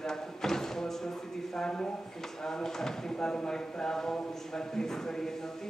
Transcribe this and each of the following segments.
teda kúpili spoločnosti Bifarmu? Keď áno, tak tým pádom majú právo užívať priestory jednoty?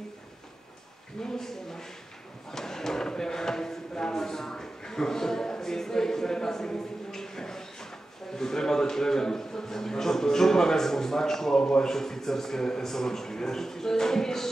Nemusíme. Preberajú si právo na priestory, ktoré patrí To treba dať preveriť. Čo, čo ma vezmu značku alebo aj všetky cerské SLOčky, vieš? To nevieš,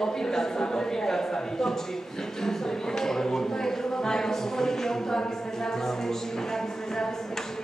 opýtať sa, opýtať sa ich, či To je druhotné hovorenie o to, aby sme zabezpečili, aby sme zabezpečili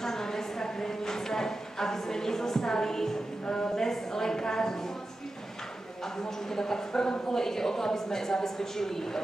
občanov mesta Kremnice, aby sme nezostali eh, bez lekárov. Ak môžem teda tak, v prvom kole ide o to, aby sme zabezpečili uh,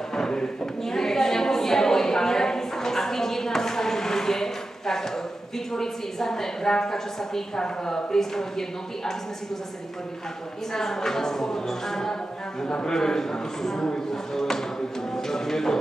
Nejakú nejaký A keď jedna sa nebude, tak uh, vytvoriť si zadné vrátka, čo sa týka v priestoroch jednoty, aby sme si tu zase vytvorili. Áno, Jedna spoločná. áno, áno. Treba preveriť, ako sú zmluvy postavené na tejto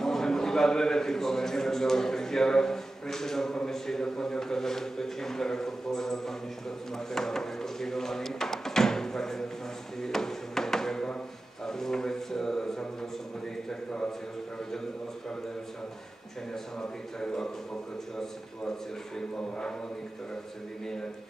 Môžem iba dve vety poviem, neviem do odkrytí, ale predsedom komisie do pondelka zabezpečím, tak ako povedal pán Miško, sú materiál prekopírovaný, v prípade nutnosti, čo bude treba. A druhú vec, e, zabudol som bude interpelácie, ospravedlňujem sa, učenia sa ma pýtajú, ako pokročila situácia s firmou Harmony, ktorá chce vymieňať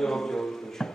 je odpúšťam.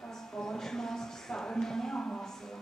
tá spoločnosť sa u mňa neohlásila.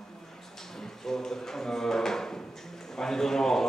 Eh, Pani Donová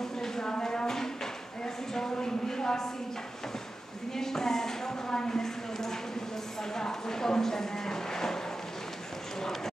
pred záverom. A ja si dovolím vyhlásiť